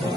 は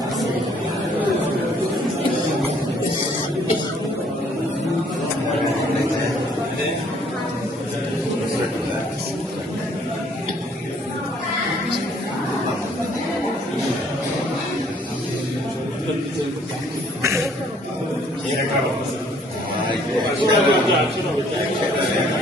い。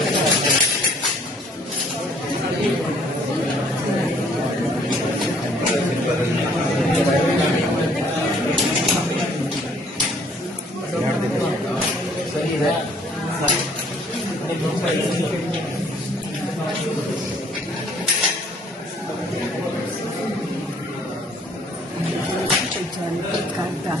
carta.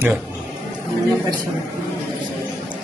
Ya. Una persona.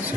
Sí.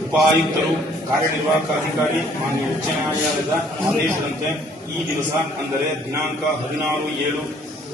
ಉಪಾಯುಕ್ತರು ಕಾರ್ಯನಿರ್ವಾಹಕ ಅಧಿಕಾರಿ ಮಾನ್ಯ ಉಚ್ಚ ನ್ಯಾಯಾಲಯದ ಆದೇಶದಂತೆ ಈ ದಿವಸ ಅಂದರೆ ದಿನಾಂಕ ಹದಿನಾರು ಏಳು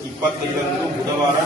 ಇಪ್ಪತ್ತೈದರಂದು ಬುಧವಾರ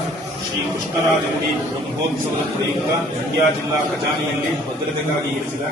ಶ್ರೀ ಕೃಷ್ಣರಾಜಗುಡಿ ಬ್ರಹ್ಮೋತ್ಸವದ ಪ್ರಯುಕ್ತ ಮಂಡ್ಯ ಜಿಲ್ಲಾ ಖಜಾನೆಯಲ್ಲಿ ಭದ್ರತೆಗಾಗಿ ಇರಿಸಿದ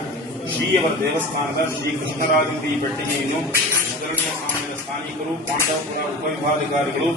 ಶ್ರೀಯವರ ದೇವಸ್ಥಾನದ ಶ್ರೀ ಕೃಷ್ಣರಾಜಗುಡಿ ಪೆಟ್ಟಿಗೆಯನ್ನು ಮೊದಲನೆಯ ಸ್ವಾಮಿಯ ಸ್ಥಾನಿಕರು, ಪಾಂಡವಪುರ ಉಪವಿಭಾಗಾಧಿಕಾರಿಗಳು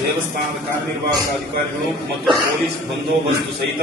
ದೇವಸ್ಥಾನದ ಕಾರ್ಯನಿರ್ವಾಹಕ ಅಧಿಕಾರಿಗಳು ಮತ್ತು ಪೊಲೀಸ್ ಬಂದೋಬಸ್ತು ಸಹಿತ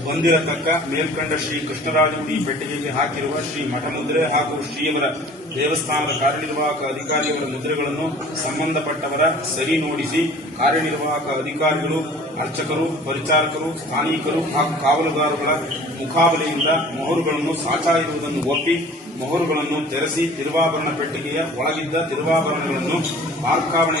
ಬಂದಿರತಕ್ಕ ಮೇಲ್ಕಂಡ ಶ್ರೀ ಕೃಷ್ಣರಾಜಗುಡಿ ಪೆಟ್ಟಿಗೆಗೆ ಹಾಕಿರುವ ಶ್ರೀ ಮಠಮುದ್ರೆ ಹಾಗೂ ಶ್ರೀಯವರ ದೇವಸ್ಥಾನದ ಕಾರ್ಯನಿರ್ವಾಹಕ ಅಧಿಕಾರಿಯವರ ಮುದ್ರೆಗಳನ್ನು ಸಂಬಂಧಪಟ್ಟವರ ಸರಿ ನೋಡಿಸಿ ಕಾರ್ಯನಿರ್ವಾಹಕ ಅಧಿಕಾರಿಗಳು, ಅರ್ಚಕರು, ಪರಿಚಾರಕರು, ಸ್ಥಾನಿಕರು ಹಾಗೂ ಕಾವಲುಗಾರರ ಮುಖಾಬಲೆಯಿಂದ ಮೊಹರುಗಳನ್ನು ಸಾಚಾ ಇರುವುದನ್ನು ಒಪ್ಪಿ ಮೊಹರುಗಳನ್ನು ತೆರೆಸಿ ತಿರುವಾಭರಣ ಪೆಟ್ಟಿಗೆಯ ಒಳಗಿದ್ದ ತಿರುವಾಭರಣಗಳನ್ನು ಮಾರ್ಕಾವಣೆ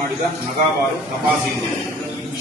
ಮಾಡಿದ ನಗಾವಾರು ತಪಾಸೆಯಿಂದ.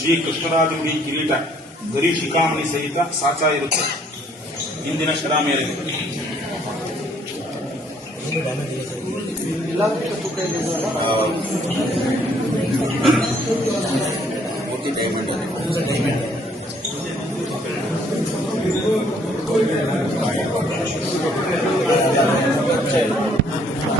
ಶ್ರೀ ಕೃಷ್ಣರಾಜಗುಡಿ ಕಿರೀಟ ಗರಿ ಶಿಖಾಮಣಿ ಸಹಿತ ಸಾಚಾ ಇರುತ್ತೆ ಇಂದಿನ ಶರಾಮೇರೆ ಪೂರ್ತಿ ಡೈಮಂಡ್ ಎರಡು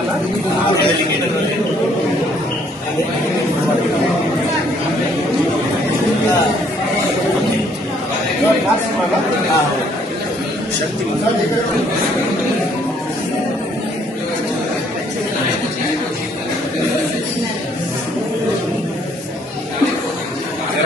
ಅದಕ್ಕಿಂತ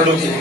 belum sih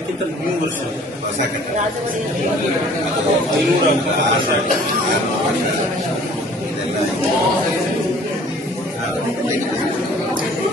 kita menunggu masakan.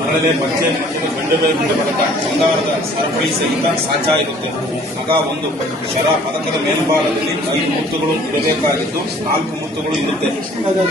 ಪಚ್ಚೆ ಮಧ್ಯದ ಬೆಂಡೆ ಮೇಲೆ ಪದಕ ಬಂಗಾರದ ಸರಪಳಿ ಸಹಿತ ಸಾಚಾ ಇರುತ್ತೆ ಮಗ ಒಂದು ಶರ ಪದಕದ ಮೇಲ್ಭಾಗದಲ್ಲಿ ಐದು ಮುತ್ತುಗಳು ಇರಬೇಕಾಗಿದ್ದು ನಾಲ್ಕು ಮುತ್ತುಗಳು ಇರುತ್ತೆ.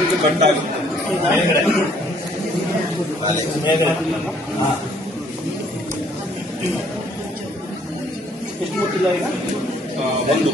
ಇದು ಕಟ್ಟಾಗುತ್ತೆ. ಎಷ್ಟು ಒಂದು ಈಗ ಆ, ಒಂದು.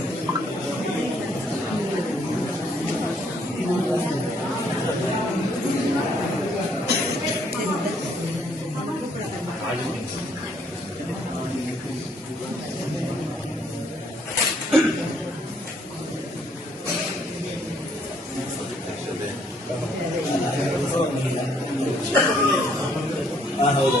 ಹೌದು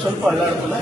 ಸ್ವಲ್ಪ ಅಲ್ಲಾಡ್ತಲ್ಲ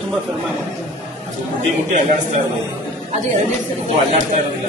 ತುಂಬ ಫಿಲ್ಮ್ ಮುಟ್ಟಿ ಮುಟ್ಟಿ ಅಲ್ಲಾಡಿಸ್ತಾ ಇರೋದು ಅಲ್ಲಾಡ್ತಾ ಇರೋದಿಲ್ಲ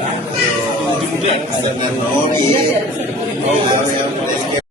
ಮುಟ್ಟಿ ಮುಟ್ಟಿ ಅಲ್ಲಾಡಿಸ್ತಾ ಹೌದು.